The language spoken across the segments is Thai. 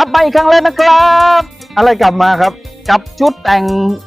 ลับมาอีกครั้งเลยนะครับ อะไรกลับมาครับกับชุดแต่ง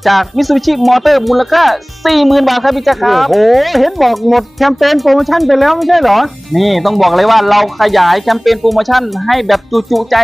จาก Mitsubishi Motor มูลค่า 40,000 บาทครับพี่แจ๊คครับ โอ้โห เห็นบอกหมดแคมเปญโปรโมชั่นไปแล้วไม่ใช่เหรอ นี่ต้องบอกเลยว่าเราขยายแคมเปญโปรโมชั่นให้แบบจุๆใจ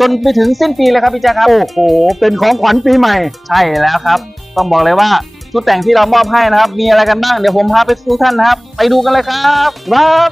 จนไปถึงสิ้นปีเลยครับพี่แจ๊คครับ โอ้โห เป็นของขวัญปีใหม่ ใช่แล้วครับ ต้องบอกเลยว่าชุดแต่งที่เรามอบให้นะครับ มีอะไรกันบ้าง เดี๋ยวผมพาไปทุกท่านนะครับ ไปดูกันเลยครับ ครับ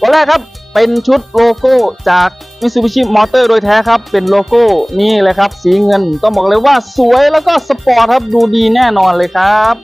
ตัวแรกครับเป็นชุดโลโก้จาก Mitsubishi Motor โดยแท้ครับ เป็นโลโก้นี่เลยครับ สีเงินต้องบอกเลยว่าสวยแล้วก็สปอร์ตครับดูดีแน่นอนเลยครับ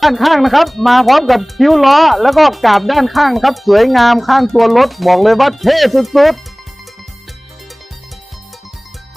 ด้านข้างนะครับ มาพร้อมกับคิ้วล้อ แล้วก็กาบด้านข้างครับ สวยงามข้างตัวรถบอกเลยว่าเท่สุด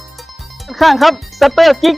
ๆข้างครับสเตอร์กิ๊ก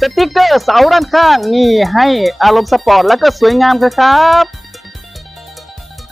สติกเกอร์เสาด้านข้างนี่ให้อารมณ์สปอร์ตแล้วก็สวยงามเลยครับ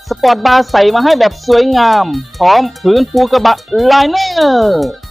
สปอร์ตบาร์ใส่มาให้แบบสวยงาม พร้อมพื้นปูกระบะไลเนอร์ๆ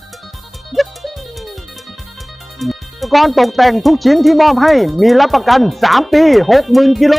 อุปกรณ์ตกแต่งทุกชิ้นที่มอบให้มีรับประกัน 3 ปี 60,000 กิโล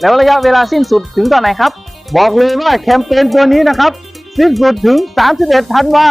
แล้วระยะเวลาสิ้นสุดถึงตอนไหนครับ บอกเลยว่าแคมเปญตัวนี้นะครับ สิ้นสุดถึง 31 ธันวา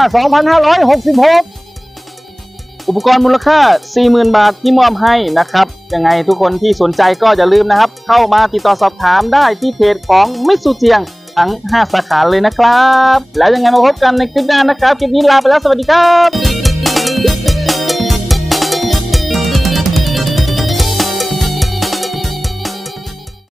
2566 อุปกรณ์มูลค่า 40,000 บาทที่มอบให้นะครับยังไงทุกคนที่สนใจก็อย่าลืมนะครับ เข้ามาติดต่อสอบถามได้ที่เพจของมิตซูเจียงทั้ง 5 สาขาเลยนะครับ แล้วยังไงมาพบกันในคลิปหน้านะครับ คลิปนี้ลาไปแล้วสวัสดีครับ